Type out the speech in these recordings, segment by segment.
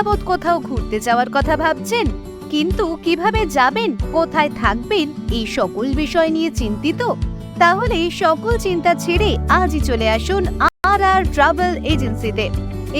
যাবৎ কোথাও ঘুরতে যাওয়ার কথা ভাবছেন? কিন্তু কীভাবে যাবেন, কোথায় থাকবেন, এই সকল বিষয় নিয়ে চিন্তিত? তাহলে সকল চিন্তা ছেড়ে আজই চলে আসুন আর আর ট্রাভেল এজেন্সিতে।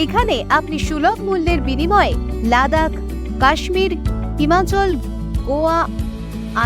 এখানে আপনি সুলভ মূল্যের বিনিময়ে লাদাখ, কাশ্মীর, হিমাচল, গোয়া,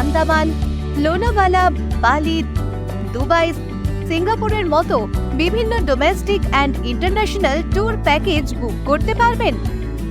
আন্দামান, লোনাভালা, বালি, দুবাই, সিঙ্গাপুরের মতো বিভিন্ন domestic and international tour package book করতে পারবেন।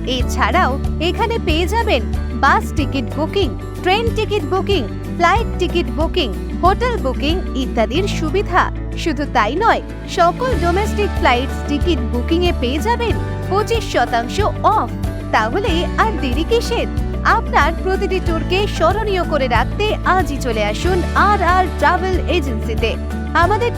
এছাড়াও এখানে পেয়ে যাবেন bus ticket booking, train ticket booking, flight ticket booking, hotel booking ইত্যাদির সুবিধা। শুধু তাই নয়, সকল ডোমেস্টিক ফ্লাইটস টিকিট বুকিং এ পেয়ে যাবেন পঁচিশ শতাংশ অফ। তাহলে আর দেরি কিসের? আপনার প্রতিটি ট্যুরকে স্মরণীয় করে রাখতে আজই চলে আসুন আর আর ট্রাভেল এজেন্সিতে। আমাদের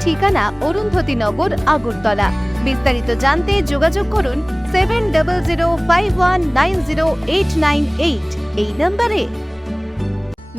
ঠিকানা অরুন্ধতী নগর, আগরতলা। বিস্তারিত জানতে যোগাযোগ করুন seven double zero five one nine zero eight nine eight এই নম্বরে।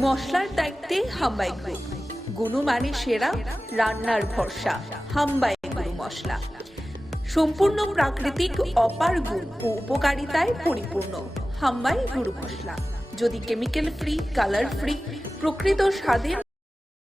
মশলার দায়িত্বে হাম্বাই গ্রুপ গুণমানে সেরা রান্নার ভরসা। হাম্বাই গুরু মশলা। সম্পূর্ণ প্রাকৃতিক অপার গুণ ও উপকারিতায় পরিপূর্ণ। হাম্বাই গুরু মশলা। যদি কেমিক্যাল ফ্রি কালার ফ্রি প্রকৃত স্বাদের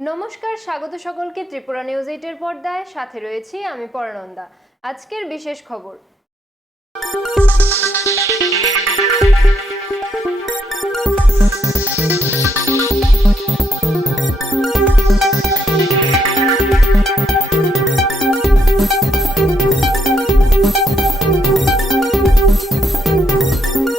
নমস্কার স্বাগত সকলকে ত্রিপুরা নিউজ এইটের পর্দায়। সাথে রয়েছি আমি পরনন্দা। আজকের বিশেষ খবর।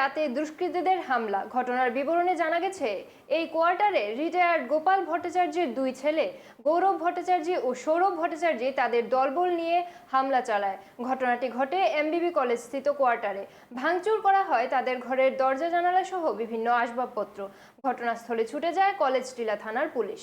রাতে দুষ্কৃতীদের হামলা। ঘটনার বিবরণে জানা গেছে, এই কোয়ার্টারে রিটায়ার্ড গোপাল ভট্টাচার্যের দুই ছেলে, গৌরব ভট্টাচার্য ও সৌরভ ভট্টাচার্য তাদের দলবল নিয়ে হামলা চালায়। ঘটনাটি ঘটে এমবিবি কলেজ স্থিত কোয়ার্টারে। ভাঙচুর করা হয় তাদের ঘরের দরজা জানালা সহ বিভিন্ন আসবাবপত্র। ঘটনাস্থলে ছুটে যায় কলেজ টিলা থানার পুলিশ।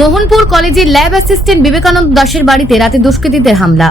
মোহনপুর কলেজের ল্যাব অ্যাসিস্ট্যান্ট বিবেকানন্দ দাসের বাড়িতে রাতে দুষ্কৃতীদের হামলা।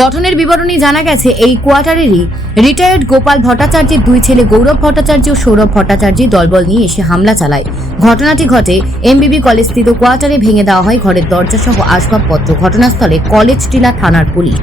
গঠনের বিবরণী জানা গেছে, এই কোয়ার্টারেরই রিটায়ার্ড গোপাল ভট্টাচার্যের দুই ছেলে গৌরব ভট্টাচার্য ও সৌরভ ভট্টাচার্য দলবল নিয়ে এসে হামলা চালায়। ঘটনাটি ঘটে এমবিবি কলেজ স্থিত কোয়ার্টারে ভেঙে দেওয়া হয় ঘরের দরজা সহ আসবাবপত্র। ঘটনাস্থলে কলেজ টিলা থানার পুলিশ।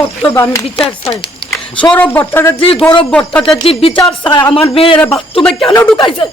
বক্তব্য আমি বিচার চাই। সৌরভ ভট্টাচার্য গৌরব ভট্টাচার্য বিচার চাই। আমার মেয়ের বাথরুমে কেন ঢুকাইছে?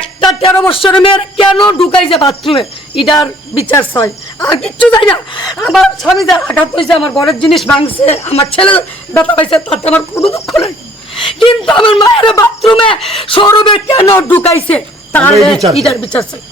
একটা তেরো বছরের মেয়ের কেন ঢুকাইছে বাথরুমে? বিচার চাই। আর কিচ্ছু চাই না। আমার স্বামী যে আঘাত হয়েছে আমার ঘরের জিনিস ভাঙছে আমার ছেলে ব্যথা পাইছে তাতে আমার কোনো দুঃখ নেই। কিন্তু আমার মায়ের বাথরুমে সৌরভের কেন ঢুকাইছে? তাহলে এই বিচার চাই।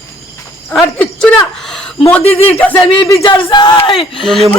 আর কিচ্ছু না। মোদিজির কাছে আমি বিচার চাই।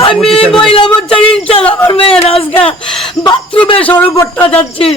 আমি মহিলা মোর্চার ইনচাল আমার মেয়ের আজকে বাথরুমে সরু ভট্টা যাচ্ছি।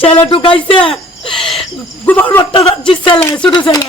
ছেলে ঢুকাইছে। গোপাল ভট্টা যাচ্ছি ছেলে ছোট ছেলে।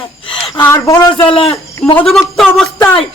আর বড় ছেলে মদমুক্ত অবস্থায়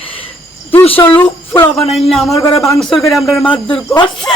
দুশো লোক ফুলা বানাই না। আমার ঘরে ভাঙচুর করে আমরা মারধর করছে।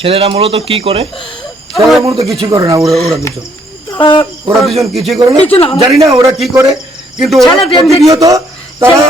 ছেলেরা মূলত কি করে? ছেলে মূলত কিছু করে না ওরা ওরা দুজন। ওরা দুজন কিছু করে না। জানি না ওরা কি করে কিন্তু ওরা প্রতিনিয়ত তারা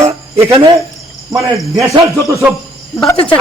এখানে মানে নেশার যত সব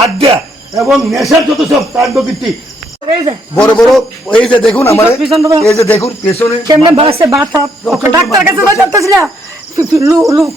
আড্ডা এবং নেশার যত সব কাণ্ডকীর্তি বড় বড় এই যে দেখুন আমার এই যে দেখুন পেছনে কেমনে ভাসে বাতা ডাক্তার কাছে যাই ডাক্তার ছিল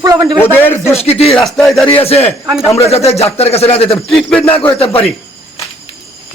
ফুলা বান্ডি ওদের দুষ্কৃতি রাস্তায় দাঁড়িয়ে আছে। আমরা যাতে ডাক্তারের কাছে না যেতে ট্রিটমেন্ট না করতে পারি।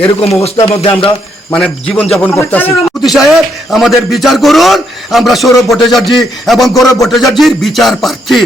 এরকম অবস্থার মধ্যে আমরা মানে জীবন যাপন করতেছি। মোদী সাহেব আমাদের বিচার করুন। আমরা সৌরভ ভট্টাচার্য এবং গৌরব ভট্টাচার্যের বিচার প্রার্থী।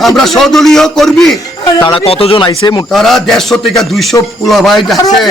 আমরা সদলীয় কর্মী। তারা কতজন আইছে? মোট- তারা দেড়শো থেকে দুইশো পুলাভাই আছে।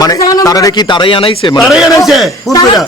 মানে তারা কি তারাই আনাইছে? মানে তারাই এনেছে পুরপুরা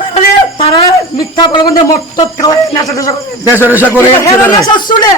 তারা মিথ্যা মট্টত খাওয়াই নেশা করে। নেশা নেশা করে নেশা শুনে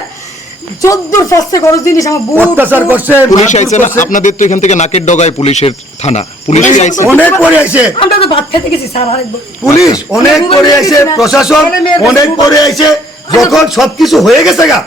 চোদ্দোর ফার্স্টে করো জিনিস আমার বুট অত্যাচার করছে পুলিশ আইছে না? আপনাদের তো এখান থেকে নাকের ডগায় পুলিশের থানা। পুলিশ আইছে? অনেক পরে আইছে। আমরা তো ভাত খেতে গেছি স্যার আরেকবার পুলিশ অনেক পরে আইছে প্রশাসন অনেক পরে আইছে। যখন সবকিছু হয়ে গেছে গা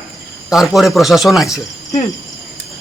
তারপরে প্রশাসন আইছে।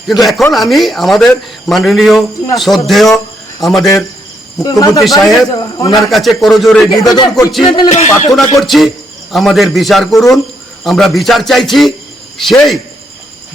কিন্তু এখন আমি আমাদের মাননীয় শ্রদ্ধেয় আমাদের মুখ্যমন্ত্রী সাহেব ওনার কাছে করজোরে নিবেদন করছি প্রার্থনা করছি আমাদের বিচার করুন। আমরা বিচার চাইছি সেই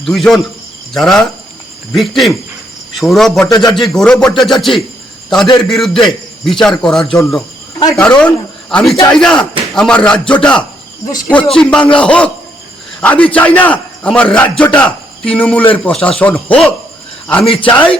দুইজন যারা ভিকটিম সৌরভ ভট্টাচার্য গৌরব ভট্টাচার্য তাদের বিরুদ্ধে বিচার করার জন্য। কারণ আমি চাই না আমার রাজ্যটা দুষ্কৃতী হোক। পশ্চিম বাংলা হোক। আমি চাই না আমার রাজ্যটা তৃণমূলের প্রশাসন হোক। আমি চাই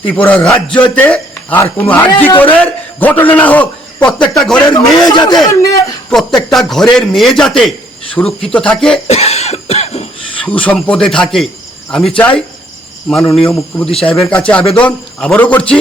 ত্রিপুরার রাজ্যতে আর কোনো আর্জি করের ঘটনা না হোক। প্রত্যেকটা ঘরের মেয়ে যাতে প্রত্যেকটা ঘরের মেয়ে যাতে সুরক্ষিত থাকে সুসম্পদে থাকে। আমি চাই মাননীয় মুখ্যমন্ত্রী সাহেবের কাছে আবেদন আবারও করছি।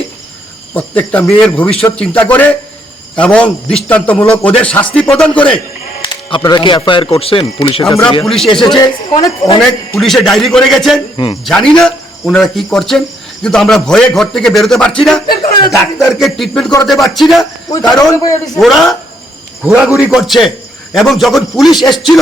প্রত্যেকটা মেয়ের ভবিষ্যৎ চিন্তা করে এবং দৃষ্টান্তমূলক ওদের শাস্তি প্রদান করে আপনারা কি এফআইআর করছেন পুলিশের কাছে আমরা গিয়ে? পুলিশ এসেছে অনেক- অনেক পুলিশে ডায়েরি করে গেছেন জানি না ওনারা কি করছেন কিন্তু আমরা ভয়ে ঘর থেকে বেরোতে পারছি না Treatment। ডাক্তারকে ট্রিটমেন্ট করাতে পারছি না ওই কারণ। ওরা ঘোরাঘুরি করছে এবং যখন পুলিশ এসছিল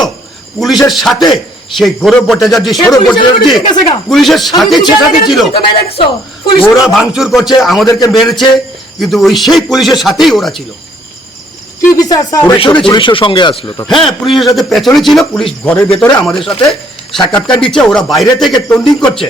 পুলিশের সাথে সেই গৌরব ভট্টাচার্য সৌরভ পুলিশের ভট্টাচার্য গা? পুলিশের সাথে আমি সে সাথে তুমি ছিল তো মেরে গেছো। পুলিশ ওরা ভাঙচুর করছে আমাদেরকে মেরেছে কিন্তু ওই সেই পুলিশের সাথেই ওরা ছিল কি বিচার স্যার? পুলিশের সঙ্গে আসলো হ্যাঁ পুলিশের সাথে পেছনে ছিল। পুলিশ ঘরের ভেতরে আমাদের সাথে সাক্ষাৎকার দিচ্ছে। ওরা বাইরে থেকে টন্ডিং করছে।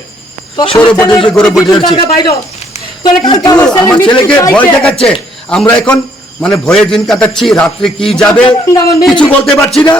আমার ছেলেকে ভয় দেখাচ্ছে। আমরা এখন মানে ভয়ে দিন কাটাচ্ছি রাত্রে কি যাবে কিছু বলতে পারছি না।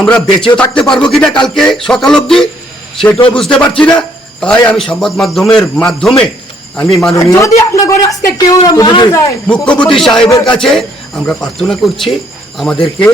আমরা বেঁচেও থাকতে পারব কিনা কালকে সকাল অবধি সেটাও বুঝতে পারছি না। তাই আমি সংবাদ মাধ্যমের মাধ্যমে আমি মাননীয় যদি আপনার ঘরে আজকে কেউ মারা যায় মুখ্যমন্ত্রী সাহেবের কাছে আমরা প্রার্থনা করছি আমাদেরকে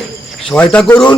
সহায়তা করুন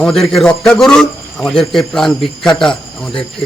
আমাদেরকে রক্ষা করুন আমাদেরকে প্রাণ ভিক্ষাটা আমাদেরকে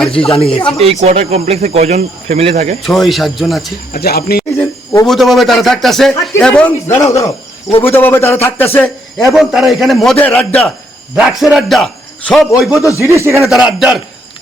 আর্জি জানিয়েছে। এই কোয়ার্টার কমপ্লেক্সে কয়জন ফ্যামিলি থাকে? ছয় সাতজন আছে। আচ্ছা আপনি এই যে অবৈধভাবে তারা থাকতেছে এবং দাঁড়াও দাঁড়াও। অবৈধভাবে তারা থাকতেছে এবং তারা এখানে মদের আড্ডা ড্রাগসের আড্ডা সব অবৈধ জিনিস এখানে তারা আড্ডার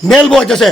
মেল বইতেছে।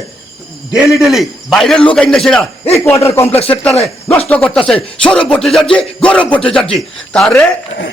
ডেলি ডেলি বাইরের লোক আইন সেরা এই কোয়ার্টার কমপ্লেক্সের তারা নষ্ট করতেছে। সৌরভ ভট্টাচার্য গৌরব ভট্টাচার্য। তারে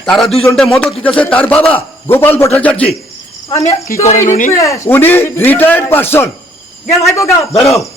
তারা দুজনটা মদত দিতেছে তার বাবা গোপাল ভট্টাচার্য। কি করেন উনি? উনি রিটায়ার্ড পারসন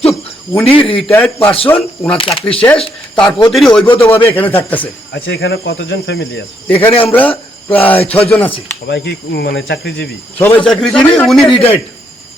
চুপ। উনি রিটায়ার্ড পারসন ওনার চাকরি শেষ তারপর তিনি অবৈধভাবে এখানে থাকতেছে। আচ্ছা এখানে কতজন ফ্যামিলি আছে? এখানে আমরা প্রায় ছয়জন আছি। সবাই কি মানে চাকরিজীবী? সবাই চাকরিজীবী উনি রিটায়ার্ড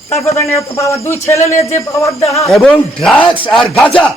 তারপর জানি এত পাওয়া দুই ছেলে মেয়ে যে পাওয়ার দেখা এবং ড্রাগস আর গাঁজা।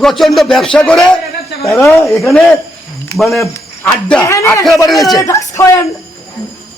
প্রচণ্ড ব্যবসা করে তারা এখানে মানে আড্ডা বাড়িয়েছে drugs খাওয়ান,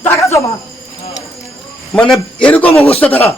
টাকা জমা। মানে এরকম অবস্থা তারা।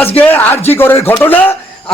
আজকে আর জি করের ঘটনা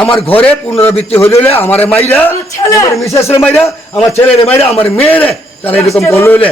আমার ঘরে পুনরাবৃত্তি হইলে হইলে আমার মাইরা ছেলে। আমার মিসেসের মাইরা আমার ছেলের মাইরা আমার মেয়েরে তারা এরকম করলে হইলে।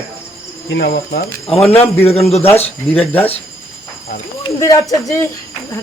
কি নাম আপনার? আমার নাম বিবেকানন্দ দাস বিবেক দাস।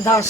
দাস।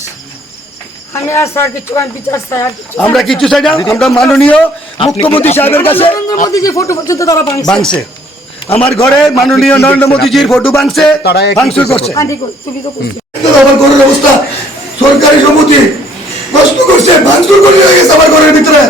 আমি আর স্যার কিছু আমি বিচার চাই আর কিছু আমরা কিছু চাই না আমরা মাননীয় মুখ্যমন্ত্রী সাহেবের কাছে নরেন্দ্র মোদীজি ফটো পর্যন্ত তারা ভাঙছে। ভাঙছে। আমার ঘরে মাননীয় নরেন্দ্র মোদীজির ফটো ভাঙছে ভাঙচুর করছে। তুমি তো আমার ঘরের অবস্থা সরকারি নষ্ট করছে ভাঙচুর করে গেছে আমার ঘরের ভিতরে।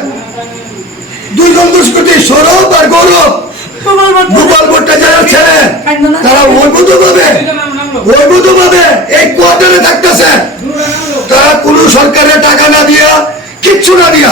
দুইজন দুষ্কৃতী সৌরভ আর গৌরব। গোপাল ভট্টাচার্যের ছেলে তারা অদ্ভুত ভাবে অদ্ভুত ভাবে এই কোয়ার্টারে থাকতেছে। তারা কোনো সরকারের টাকা না দিয়া কিচ্ছু না দিয়া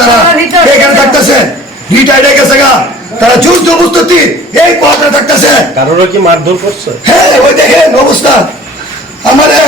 তারা এখানে থাকতেছে। রিটায়ার্ড হয়ে গেছে গা। তারা জোর জবরদস্তি এই কোয়ার্টারে থাকতেছে। কারোরও কি মারধর করছে? হ্যাঁ ওই দেখেন অবস্থা। আমারে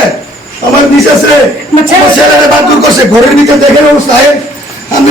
আমার বিশেষ রে আমার ছেলেরে বাদুর করছে। ঘরের ভিতরে দেখেন অবস্থা হ্যাঁ। আমি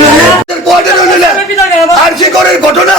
কোয়ার্টারে হইলে আর যে ঘরের ঘটনা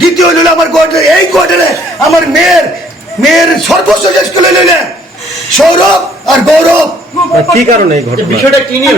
দ্বিতীয় হইলে আমার কোয়ার্টারে। এই কোয়ার্টারে আমার মেয়ের মেয়ের সর্বস্ব শেষ করে লইলে সৌরভ আর গৌরব। কি কারণে এই ঘটনা? বিষয়টা কি নিয়ে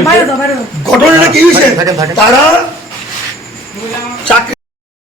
ঘটনাটা কি হয়েছে? তারা চাকরি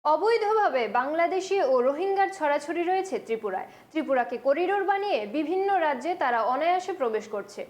অবৈধভাবে বাংলাদেশি ও রোহিঙ্গার ছড়াছড়ি রয়েছে ত্রিপুরায়। ত্রিপুরাকে করিডোর বানিয়ে বিভিন্ন রাজ্যে তারা অনায়াসে প্রবেশ করছে।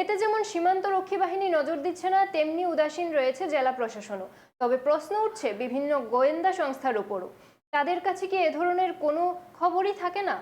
এতে যেমন সীমান্ত রক্ষী বাহিনী নজর দিচ্ছে না তেমনি উদাসীন রয়েছে জেলা প্রশাসনও। তবে প্রশ্ন উঠছে বিভিন্ন গোয়েন্দা সংস্থার উপরও। তাদের কাছে কি এ ধরনের কোনো খবরই থাকে না?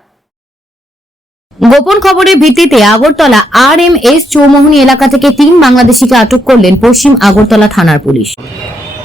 গোপন খবরের ভিত্তিতে Agartala R M S Chowmuhani এলাকা থেকে তিন বাংলাদেশিকে আটক করলেন পশ্চিম আগরতলা থানার পুলিশ।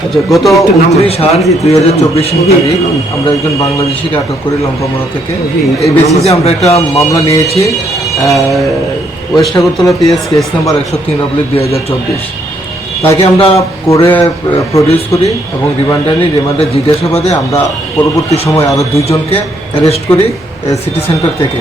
আচ্ছা গত উনত্রিশ আট দুই হাজার চব্বিশ তারিখ আমরা একজন বাংলাদেশিকে আটক করি লঙ্কামোড়া থেকে। এই বেসিসে আমরা একটা মামলা নিয়েছি আহ, west Agartala P S case number একশো তিন অব্লিক দুই হাজার চব্বিশ। তাকে আমরা করে প্রডিউস করি এবং রিমান্ডার নিই। রিমান্ডার জিজ্ঞাসাবাদে আমরা পরবর্তী সময় আরও দুইজনকে অ্যারেস্ট করি সিটি সেন্টার থেকে।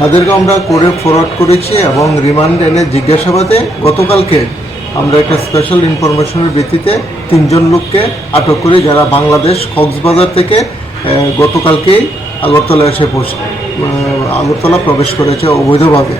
তাদেরকে আমরা করে ফরওয়ার্ড করেছি এবং রিমান্ড এনে জিজ্ঞাসাবাদে গতকালকে আমরা একটা স্পেশাল ইনফরমেশনের ভিত্তিতে তিনজন লোককে আটক করি যারা বাংলাদেশ কক্সবাজার থেকে গতকালকেই আগরতলা এসে পৌঁছ আগরতলা প্রবেশ করেছে অবৈধভাবে।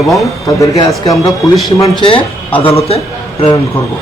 এবং তাদেরকে আজকে আমরা পুলিশ রিমান্ড চেয়ে আদালতে প্রেরণ করব।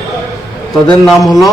তাদের নাম হলো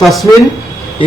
তাসমিন,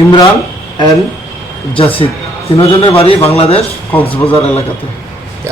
ইমরান অ্যান্ড জাসিদ। তিনজনের বাড়ি বাংলাদেশ কক্সবাজার এলাকাতে।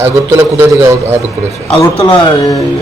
আগরতলা কোথায় থেকে আটক করেছে? আগরতলা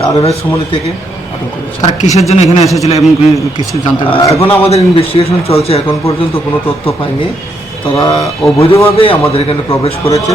আর এম সমনি থেকে আটক করেছে। তারা কিসের জন্য এখানে এসেছিল এবং কিছু জানতে পেরেছে? এখন আমাদের ইনভেস্টিগেশন চলছে এখন পর্যন্ত কোনো তথ্য পাইনি। তারা অবৈধভাবে আমাদের এখানে প্রবেশ করেছে।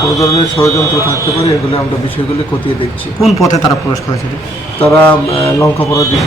কোনো ধরনের ষড়যন্ত্র থাকতে পারে এগুলো আমরা বিষয়গুলি খতিয়ে দেখছি। কোন পথে তারা প্রবেশ করেছিল? তারা আহ, লঙ্কাপড়া দিকে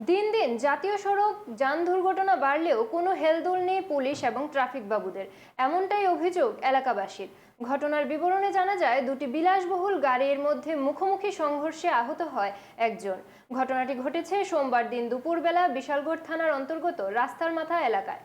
দিন দিন জাতীয় সড়ক যান দুর্ঘটনা বাড়লেও কোনো হেলদোল নেই পুলিশ এবং ট্রাফিক বাবুদের এমনটাই অভিযোগ এলাকাবাসীর। ঘটনার বিবরণে জানা যায়, দুটি বিলাসবহুল গাড়ির মধ্যে মুখোমুখি সংঘর্ষে আহত হয় একজন। ঘটনাটি ঘটেছে সোমবার দিন দুপুরবেলা বিশালগড় থানার অন্তর্গত রাস্তার মাথা এলাকায়।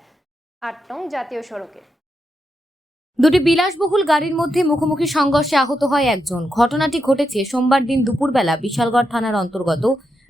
আট নং জাতীয় সড়কে। দুটি বিলাসবহুল গাড়ির মধ্যে মুখোমুখি সংঘর্ষে আহত হয় একজন। ঘটনাটি ঘটেছে সোমবার দিন দুপুরবেলা বিশালগড় থানার অন্তর্গত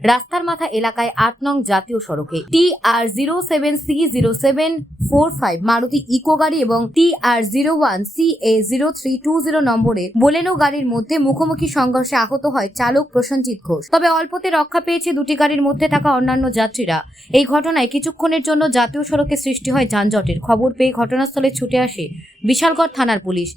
রাস্তার মাথা এলাকায় আট নং জাতীয় সড়কে। T R zero seven C zero seven four five Maruti Eeco গাড়ি এবং T R zero one C A zero three two zero নম্বরে বোলেনো গাড়ির মধ্যে মুখোমুখি সংঘর্ষে আহত হয় চালক প্রসেনজিৎ ঘোষ। তবে অল্পতে রক্ষা পেয়েছে দুটি গাড়ির মধ্যে থাকা অন্যান্য যাত্রীরা। এই ঘটনায় কিছুক্ষণের জন্য জাতীয় সড়কে সৃষ্টি হয় যানজটের খবর পেয়ে ঘটনাস্থলে ছুটে আসে বিশালগড় থানার পুলিশ।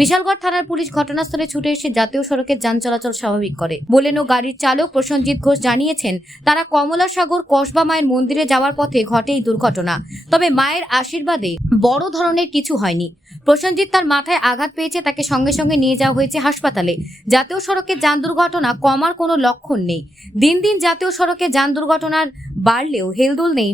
বিশালগড় থানার পুলিশ ঘটনাস্থলে ছুটে এসে জাতীয় সড়কের যান চলাচল স্বাভাবিক করে। বোলেনো গাড়ির চালক প্রসেনজিৎ ঘোষ জানিয়েছেন তারা কমলাসাগর কসবা মায়ের মন্দিরে যাওয়ার পথে ঘটে এই দুর্ঘটনা। তবে মায়ের আশীর্বাদে বড় ধরনের কিছু হয়নি। প্রসেনজিৎ তার মাথায় আঘাত পেয়েছে, তাকে সঙ্গে সঙ্গে নিয়ে যাওয়া হয়েছে হাসপাতালে। জাতীয় সড়কে যান দুর্ঘটনা কমার কোনো লক্ষণ নেই। দিন দিন জাতীয় সড়কে যান দুর্ঘটনার বাড়লেও হেলদোল নেই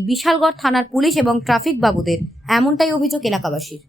বিশালগড় থানার পুলিশ এবং ট্রাফিক বাবুদের এমনটাই অভিযোগ এলাকাবাসীর।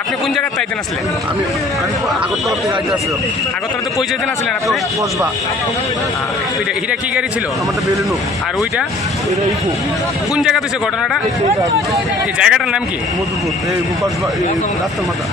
আপনি কোন জায়গার তাইতেন আসলেন আমি আমি আগরতলা থেকে তো কই যেতেন আসলেন আপনি? কসবা এটা কি গাড়ি ছিল? আমারটা বেলুনু। আর ওইটা? এটা ইকু। কোন জায়গাতে হয়েছে ঘটনাটা? এই জায়গাটার নাম কি? মধুপুর। এই কসবা রাস্তার মাথা।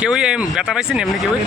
কেউই ব্যথা পাইছেন এমনি কেউই?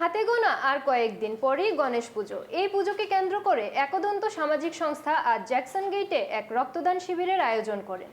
হাতে গোনা আর কয়েকদিন পরেই গণেশ পুজো। এই পুজোকে কেন্দ্র করে একদন্ত সামাজিক সংস্থা আজ জ্যাকসন গেটে এক রক্তদান শিবিরের আয়োজন করেন।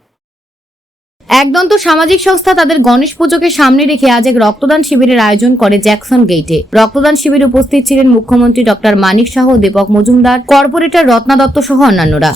একদন্ত সামাজিক সংস্থা তাদের গণেশ পুজোকে সামনে রেখে আজ এক রক্তদান শিবিরের আয়োজন করে জ্যাকসন গেটে রক্তদান শিবিরে উপস্থিত ছিলেন মুখ্যমন্ত্রী ডক্টর মানিক শাহ দীপক মজুমদার, কর্পোরেটর রত্না দত্ত সহ অন্যান্যরা।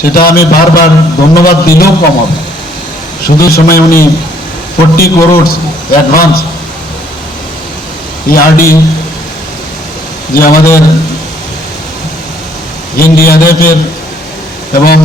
সেটা আমি বারবার ধন্যবাদ দিলেও কম হবে। শুধু সময় উনি ফোরটি করোড়স অ্যাডভান্স আরডি যে আমাদের এনডিআরএফ এর এবং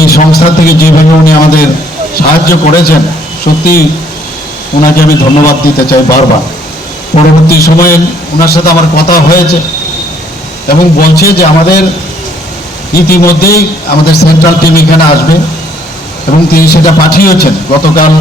এই সংস্থা থেকে যেভাবে উনি আমাদের সাহায্য করেছেন, সত্যি ওনাকে আমি ধন্যবাদ দিতে চাই বারবার। পরবর্তী সময়ে ওনার সাথে আমার কথা হয়েছে এবং বলছে যে আমাদের ইতিমধ্যেই আমাদের সেন্ট্রাল টিম এখানে আসবে এবং তিনি সেটা পাঠিয়েছেন। গতকাল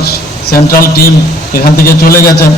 সেন্ট্রাল টিম এখান থেকে চলে গেছেন।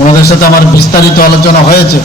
ওনাদের সাথে আমার বিস্তারিত আলোচনা হয়েছে।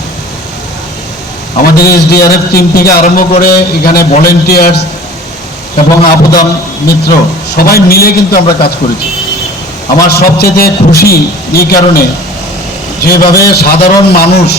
আমাদের এসডিআরএফ টিম থেকে আরম্ভ করে এখানে ভলেন্টিয়ার্স এবং আপদা মিত্র, সবাই মিলে কিন্তু আমরা কাজ করেছি। আমার সবচেয়ে খুশি এই কারণে যেভাবে সাধারণ মানুষ,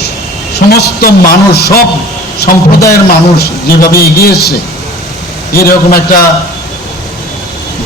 সমস্ত মানুষ, সব সম্প্রদায়ের মানুষ যেভাবে এগিয়ে এসছে, এরকম একটা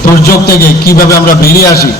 দুর্যোগ থেকে কীভাবে আমরা বেরিয়ে আসি,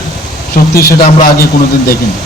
সত্যি সেটা আমরা আগে কোনোদিন দেখিনি।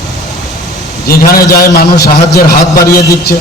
যেখানে যায় মানুষ সাহায্যের হাত বাড়িয়ে দিচ্ছে।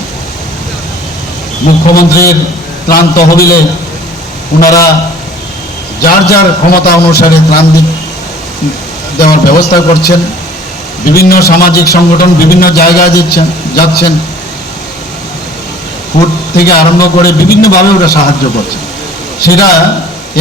মুখ্যমন্ত্রীর ত্রাণ তহবিলে ওনারা যার যার ক্ষমতা অনুসারে ত্রাণ দেওয়ার ব্যবস্থা করছেন। বিভিন্ন সামাজিক সংগঠন বিভিন্ন জায়গায় দিচ্ছেন, যাচ্ছেন। ফুড থেকে আরম্ভ করে বিভিন্নভাবে ওরা সাহায্য করছে সেটা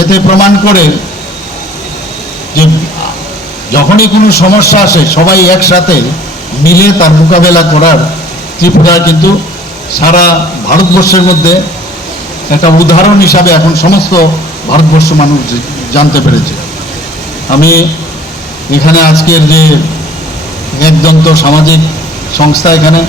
এতে প্রমাণ করে যে যখনই কোনো সমস্যা আসে, সবাই একসাথে মিলে তার মোকাবেলা করার ত্রিপুরা কিন্তু সারা ভারতবর্ষের মধ্যে একটা উদাহরণ হিসাবে এখন সমস্ত ভারতবর্ষ মানুষ জানতে পেরেছে। আমি এখানে আজকের যে একদন্ত সামাজিক সংস্থা এখানে,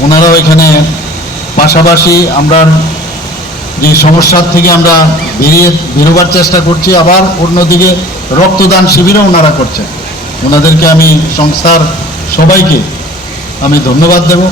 ওনারাও এখানে পাশাপাশি আমরা যে সমস্যার থেকে আমরা বেরিয়ে, বেরোবার চেষ্টা করছি, আবার অন্যদিকে রক্তদান শিবিরও ওনারা করছেন। ওনাদেরকে আমি সংস্থার সবাইকে আমি ধন্যবাদ দেব।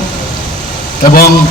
এবং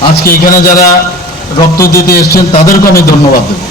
আজকে এখানে যারা রক্ত দিতে এসছেন, তাদেরকে আমি ধন্যবাদ দেব।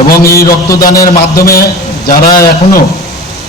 এবং এই রক্তদানের মাধ্যমে যারা এখনও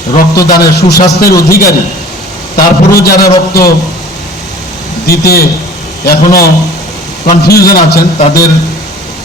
রক্তদানের সুস্বাস্থ্যের অধিকারী, তারপরেও যারা রক্ত দিতে এখনও কনফিউশন আছেন, তাদের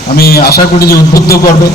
আমি আশা করি যে উদ্বুদ্ধ করবে।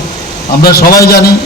আমরা সবাই জানি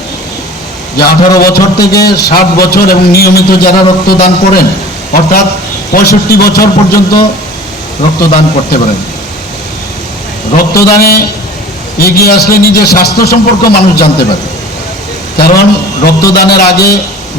যে আঠারো বছর থেকে ষাট বছর এবং নিয়মিত যারা রক্তদান করেন, অর্থাৎ পঁয়ষট্টি বছর পর্যন্ত রক্তদান করতে পারেন। রক্তদানে এগিয়ে আসলে নিজের স্বাস্থ্য সম্পর্ক মানুষ জানতে পারে। কারণ রক্তদানের আগে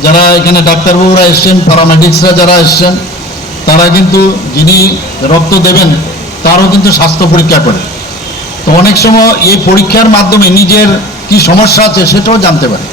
যারা এখানে ডাক্তারবাবুরা এসছেন প্যারামেডিক্সরা যারা এসছেন, তারা কিন্তু যিনি রক্ত দেবেন, তারও কিন্তু স্বাস্থ্য পরীক্ষা করে। তো অনেক সময় এই পরীক্ষার মাধ্যমে নিজের কি সমস্যা আছে সেটাও জানতে পারে।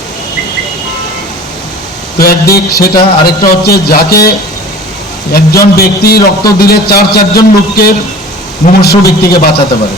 তো একদিক সেটা, আরেকটা হচ্ছে যাকে একজন ব্যক্তি রক্ত দিলে চার চারজন লোককে মুমূর্ষ ব্যক্তিকে বাঁচাতে পারে।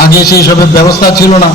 আগে সেই সবের ব্যবস্থা ছিল না।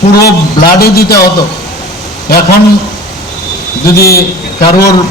পুরো ব্লাডে দিতে হতো। এখন যদি কারোর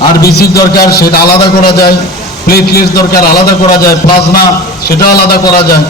আর বিসির দরকার, সেটা আলাদা করা যায়। প্লেটলেটস দরকার, আলাদা করা যায়। প্লাজমা সেটাও আলাদা করা যায়।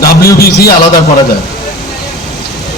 ডাব্লিউবিসি আলাদা করা যায়।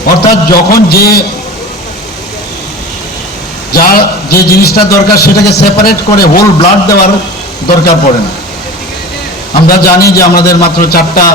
অর্থাৎ যখন যে যা, যে জিনিসটা দরকার, সেটাকে সেপারেট করে হোল ব্লাড দেওয়ার দরকার পড়ে না। আমরা জানি যে আমাদের মাত্র চারটা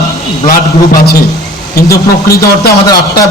ব্লাড গ্রুপ আছে, কিন্তু প্রকৃত অর্থে আমাদের আটটা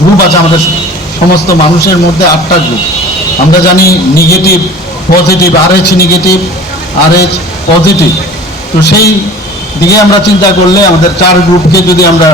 গ্রুপ আছে, আমাদের সমস্ত মানুষের মধ্যে আটটা গ্রুপ আমরা জানি negative positive R H negative R H positive তো সেই দিকে আমরা চিন্তা করলে আমাদের চার গ্রুপকে যদি আমরা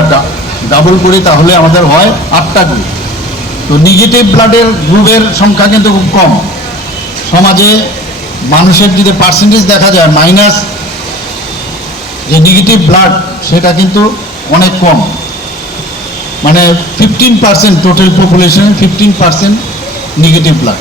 ডাবল করি, তাহলে আমাদের হয় আটটা গ্রুপ তো নেগেটিভ ব্লাডের গ্রুপের সংখ্যা কিন্তু খুব কম। সমাজে মানুষের যদি পার্সেন্টেজ দেখা যায় মাইনাস যে নেগেটিভ ব্লাড সেটা কিন্তু অনেক কম। মানে ফিফটিন পার্সেন্ট টোটাল পপুলেশনের ফিফটিন পার্সেন্ট নেগেটিভ ব্লাড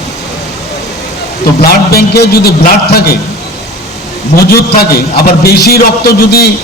তো ব্লাড ব্যাংকে যদি ব্লাড থাকে, মজুদ থাকে, আবার বেশি রক্ত যদি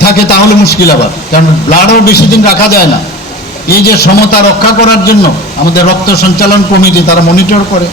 থাকে, তাহলে মুশকিল আবার। কারণ ব্লাডও বেশি দিন রাখা যায় না। এই যে সমতা রক্ষা করার জন্য আমাদের রক্ত সঞ্চালন কমিটি, তারা মনিটর করে।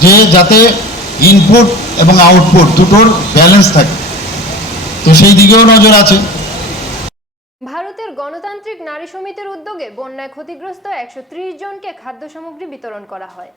যে যাতে ইনপুট এবং আউটপুট দুটোর ব্যালেন্স থাকে। তো সেই দিকেও নজর আছে। ভারতের গণতান্ত্রিক নারী সমিতির উদ্যোগে বন্যায় ক্ষতিগ্রস্ত একশো ত্রিশ জনকে খাদ্য সামগ্রী বিতরণ করা হয়।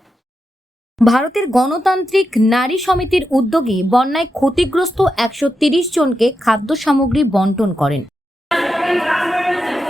ভারতের গণতান্ত্রিক নারী সমিতির উদ্যোগে বন্যায় ক্ষতিগ্রস্ত একশো তিরিশ জনকে খাদ্য সামগ্রী বন্টন করেন।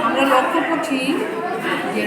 আমরা লক্ষ্য করছি যে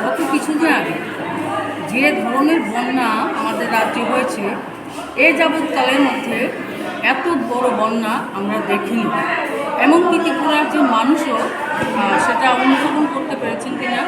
গত কিছুদিন আগে যে ধরনের বন্যা আমাদের রাজ্যে হয়েছে এই যাবৎকালের মধ্যে এত বড় বন্যা আমরা দেখিনি। এমনকি ত্রিপুরার যে মানুষও সেটা অনুধাবন করতে পেরেছেন কিনা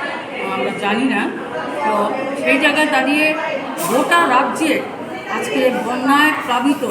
আমরা জানি না। তো সেই জায়গায় দাঁড়িয়ে গোটা রাজ্যে আজকে বন্যায় প্লাবিত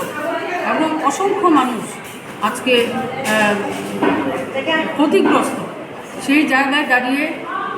এবং অসংখ্য মানুষ আজকে ক্ষতিগ্রস্ত। সেই জায়গায় দাঁড়িয়ে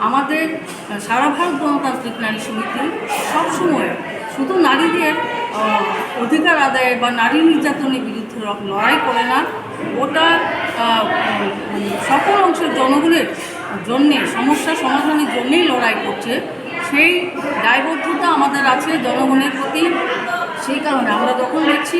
আমাদের সারা ভারত গণতান্ত্রিক নারী সমিতি সবসময় শুধু নারীদের অধিকার আদায়ের বা নারী নির্যাতনের বিরুদ্ধে লড়াই করে না ওটা সকল অংশের জনগণের জন্যে, সমস্যা সমাধানের জন্যেই লড়াই করছে। সেই দায়বদ্ধতা আমাদের আছে জনগণের প্রতি। সেই কারণে আমরা যখন দেখছি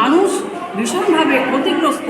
মানুষ ভীষণভাবে ক্ষতিগ্রস্ত,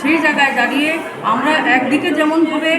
সেই জায়গায় দাঁড়িয়ে আমরা একদিকে যেমনভাবে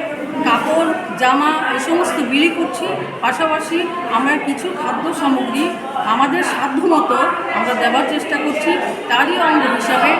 কাপড়, জামা এই সমস্ত বিলি করছি, পাশাপাশি আমরা কিছু খাদ্য সামগ্রী আমাদের সাধ্যমতো আমরা দেওয়ার চেষ্টা করছি, তারই অঙ্গ হিসাবে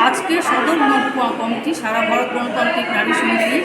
আজকে সদর গণ- কমিটি, সারা ভারত গণতান্ত্রিক নারী সমিতি,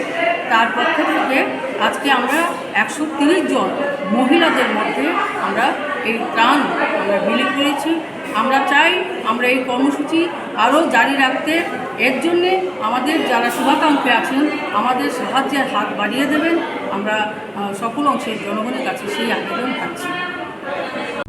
তার পক্ষ থেকে আজকে আমরা একশো জন মহিলাদের মধ্যে আমরা এই ত্রাণ আমরা বিলি করেছি। আমরা চাই আমরা এই কর্মসূচি আরও জারি রাখতে। এর জন্যে আমাদের যারা শুভাকাঙ্ক্ষী আছেন, আমাদের সাহায্যের হাত বাড়িয়ে দেবেন। আমরা সকল অংশের জনগণের কাছে সেই আবেদন থাকছি।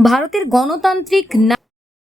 ভারতের গণতান্ত্রিক না-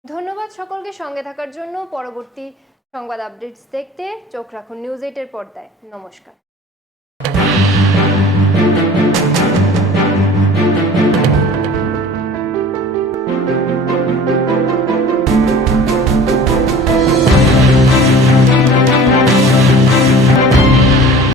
ধন্যবাদ সকলকে সঙ্গে থাকার জন্য। পরবর্তী সংবাদ আপডেটস দেখতে চোখ রাখুন নিউজ এইটের পর্দায়। নমস্কার।